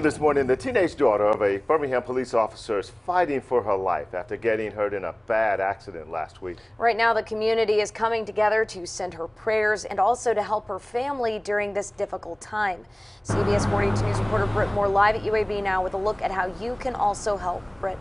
This morning, the teenage daughter of a Birmingham police officer is fighting for her life after getting hurt in a bad accident last week. Right now, the community is coming together to send her prayers and also to help her family during this difficult time. CBS 42 News reporter Britt Moore live at UAB now with a look at how you can also help. Britt.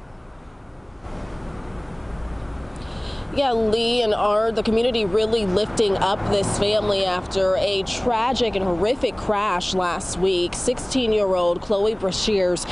Yeah, Lee and Art, the community really lifting up this family after a tragic and horrific crash last week. 16-year-old Chloe Brashears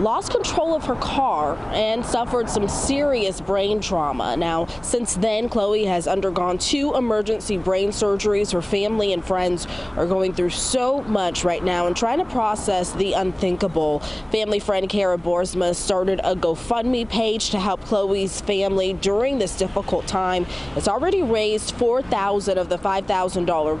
lost control of her car and suffered some serious brain trauma. Now, since then, Chloe has undergone two emergency brain surgeries. Her family and friends are going through so much right now and trying to process the unthinkable. Family friend Kara Boersma started a GoFundMe page to help Chloe's family during this difficult time. It's already raised 4000 of the $5,000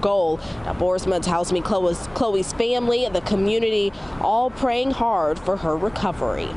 goal. Now, Boersma tells me Chloe's, Chloe's family and the community all praying hard for her recovery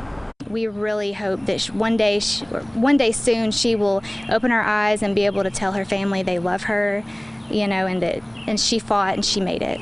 we really hope that one day, one day soon, she will open her eyes and be able to tell her family they love her, you know, and that and she fought and she made it.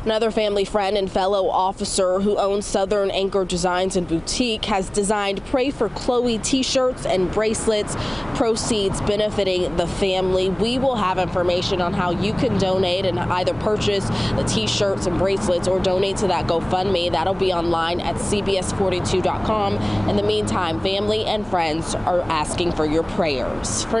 Another family friend and fellow officer who owns Southern Anchor Designs and Boutique has designed Pray for Chloe t-shirts and bracelets, proceeds benefiting the family. We will have information on how you can donate and either purchase the t-shirts and bracelets or donate to that GoFundMe. That'll be online at cbs42.com. In the meantime, family and friends are asking for your prayers. For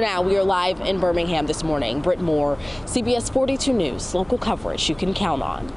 now, we are live in Birmingham this morning. Britt Moore, CBS 42 News, local coverage you can count on.